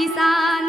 อีสาน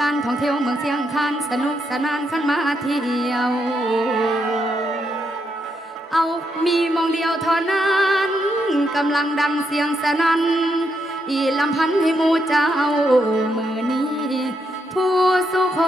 การท่องเที่ยวเมืองเชียงคานสนุกสนานขันมาเที่ยว เอามีมองเดียวเท่านั้นกำลังดังเสียงสนั่นอีลำพันให้มูเจ้ามือนี้ผู้สุข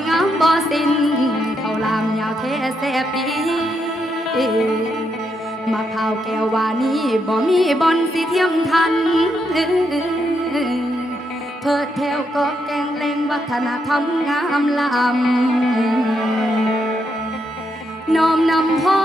งคนงามบ่อสินเขาลามยาวแท้แสปีมาพร้าวแก้ววานี้บ่มีบอนสิเทียมทันเพิดแถวก็แกงเลงวัฒนธรรมงามลำน้อมนำพ้อ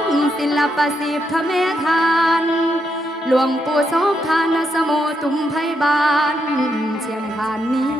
งศิลปศิพระเมธานหลวงปู่โสภานสโมตุมไพบานเชียงคานนี้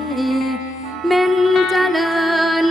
แม่นจะเลิน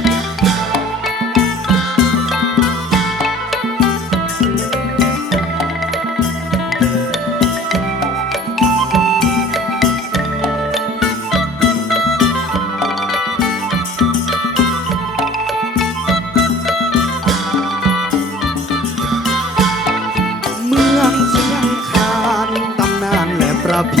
ประเพ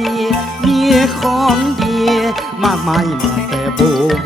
ณีมีของดี มากมายมาแต่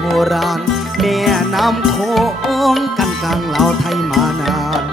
โบราณ แม่น้ำโขงกันกลางเหล่าไทยมานาน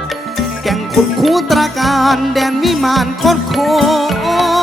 แก่งขุดคูตราการแดนวิมานโคดโค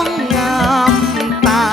งงามตา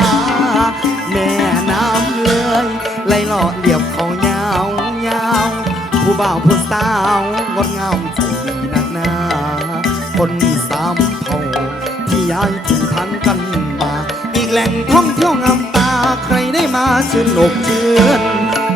แม่น้ำเลยไหลหล่อเดียบเขายาวยาวผู้บ่าวผู้สาวงดงามใจดีนักหนาคนสามเผ่า ย้ายถิ่นฐานกันมา อีกแหล่งท่องเที่ยวงามตาใครได้มาชื่นอกชื่น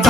ใจ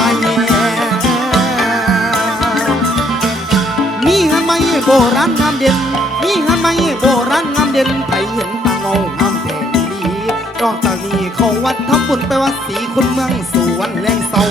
มีหันไม้โบราณงามเด่นมีหันไม้โบราณงามเด่นไปเห็นตาเงางามแผ่ดีนอกจากนี้เขาวัดทำบุญไปวัดศรีคุณเมืองสวนแรงเศร้า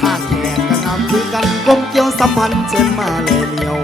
ท่าแขกก็งามคือกันกลมเกี่ยวสัมพันธ์เชิญมาเลยเลียว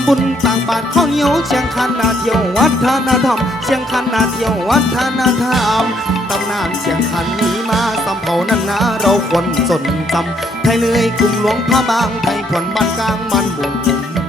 ำบุญต่างบาทข้าวเหนียวเชียงคันนาเที่ยววัฒนธรรมเชียงคันนาเที่ยววัฒนธรรมตำนานเชียงคันนี้มาสำเภานั้นนะเราควรจดจำไทยเลยกรุงหลวงพระบางไทยผ่อนบ้านกลางมันบุญ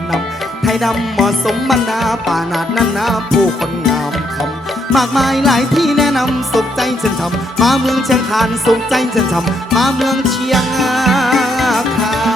นำไทยดำเหมาะสมบรรดาป่านาดนั้นนาผู้คนงามคำมากมายหลายที่แนะนำสุขใจเช่นทำมาเมืองเชียงคานสุขใจเช่นทำมาเมืองเชียงคาน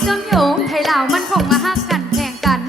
เชื่อมโยงไทยลาวมันคงมาฮักกันแข่งกัน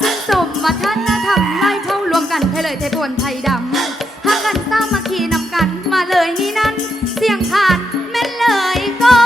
ซึ่งสมมาท่านธรรมไล่เท่ารวมกันไทยเลยไทยทวนไทยดำฮักกันสร้างมาคีนำกันมาเลยนี่นั่น เสียงขานแม่นเลยก็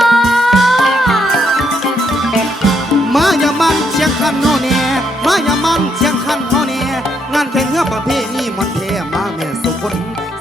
มาอย่ามันเชียงคันโนเนี่ยมาอย่ามันเชียงคันโนเนี่ยงานแข่งเรือประเพณีมันเทมาแม่สุคน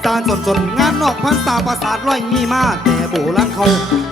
สารจนจนงานนอกพันตาประสาทร้อยมีมาแต่โบราณเขา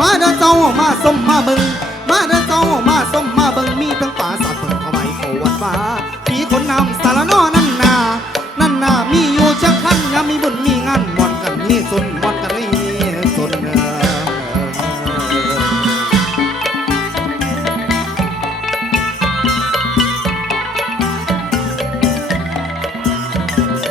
มาเดินเจ้ามาส้มมาบิงมาเดิน င်းမဆုံး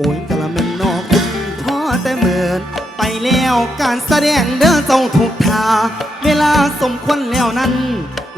โอ้ยกะละแม่นนอคุณพ่อแต่เหมือนไปแล้วการแสดงเด้อเจ้าถูกทา เวลาสมควรแล้วนั้น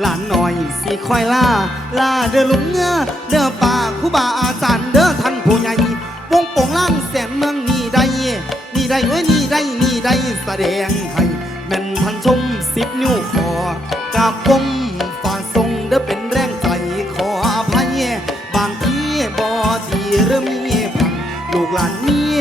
หลานหน่อยสิคอยล่าล่าเด้อลุงเงือเด้อป่าคุบาอาจารย์เด้อท่านผู้ใหญ่วงโป่งล่างแสนเมืองนี่ได้ นี่ได้เว้ยนี่ได้นี่ได้แสดงให้แม่นท่านชมสิบนิ้วขอจากวงานนี้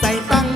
ใจตั้ง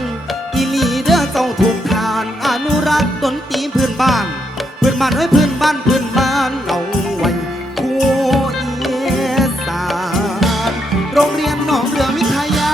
อีหลีเด้อเจ้าถูกทาน อนุรักษ์ดนตรีพื้นบ้าน พื้นบ้านเฮ้ยพื้นบ้านพื้นบ้านเอาไว้คู่อีสานโรงเรียนหนองเรือวิทยา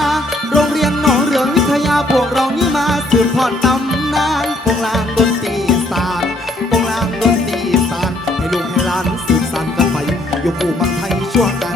โรงเรียนหนองเรือวิทยาพวกเรานี่มาสืบทอดตำนานปงลางดนตรีศาสตร์โปงลางดนตรีศาสตร์ให้ลูกให้หลานสืบสานกันไปอยู่คู่มืองไทยชั่วการ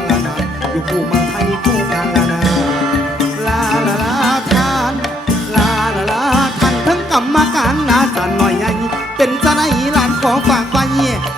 ละน ฝากไว้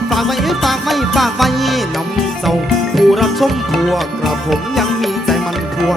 ฝากไว้ฝากไว้ฝากไว้นำเจ้าผู้รับชมพวกระผมยังมีใจมันผัว